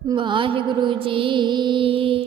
ਵਾਹਿਗੁਰੂ ਜੀ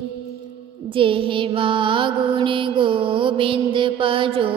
ਜਿਹਵਾ ਗੁਣ ਗੋਬਿੰਦ ਭਜੋ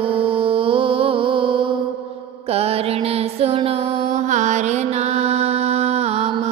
ਕਰਨ ਸੁਣੋ ਹਰ ਨਾਮ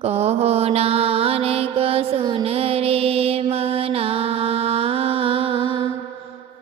ਕਹੋ ਨਾਨਕ ਸੁਨ ਰੇ ਮਨਾ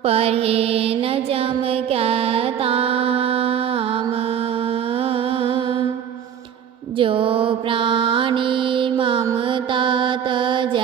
ਪਰਹੇ ਨ ਜਮ ਕੈ जो प्राणी ममता तज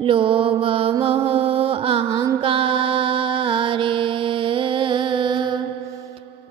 लोभमोह अहंकार।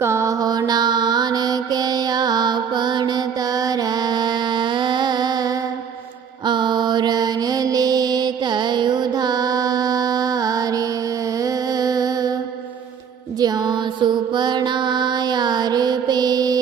कहो नानक अपन तर। और ले तयुधार ज्यों सुपणा यार पे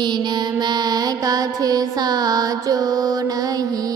इनमे कछ साचो नहि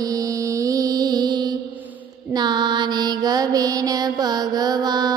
भगवान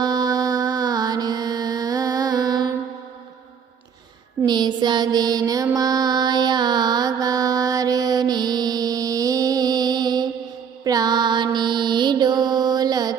निसदिन माया कारणे प्राणी डोलतनीत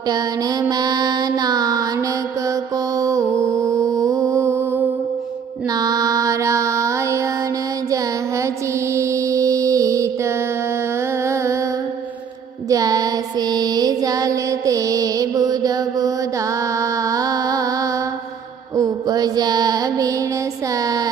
ਕੋਟਨ ਮੈਂ ਨਾਨਕ ਕੋ ਨਾਰਾਇਣ ਜਹ ਚੀਤ ਜੈਸੇ ਜਲ ਤੇ ਬੁਧ ਬੁਦਾ ਉਪਜੈ ਬਿਨ ਸਨੀਤ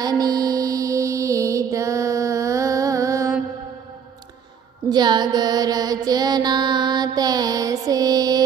जगरचना तैसे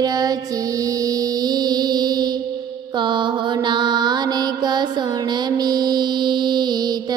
रची। कहो नानक सुन मीत।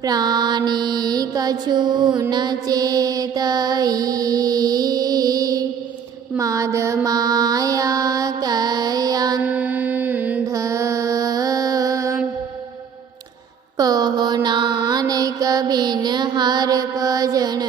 प्राणी कछु न चेतई। मद माया चेत कहो ना बिन हर भजन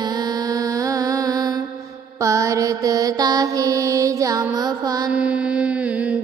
परताहि जमफन्द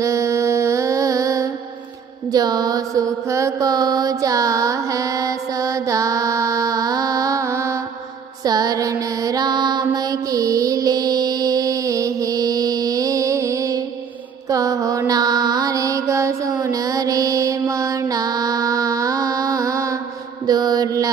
जो सुख को चाहे सदा। शरण राम की ले कहो ना दुर्लभमानखदेः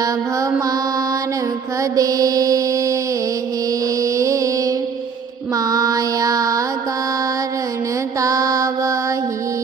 मायाकारणतावहि हे माया कारणता बहि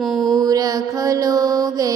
मूरख लोगानहनानि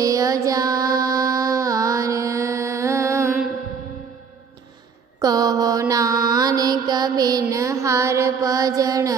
हर पजन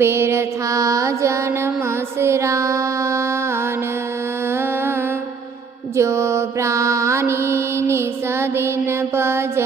विरथा जन्मसरा जो प्राणी निसदिन पज।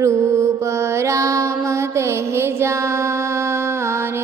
रूप राम रामते जान।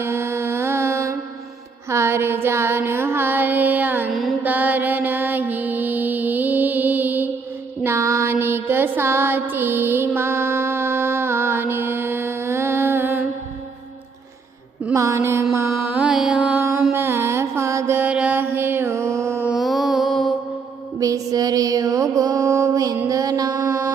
हर जान हर अंतर नहीं। नानक साची मान। मन मान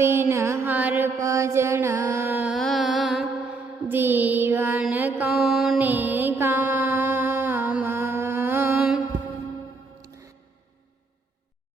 ਬਿਨ ਹਰ ਭਜਨ ਜੀਵਨ ਕਾ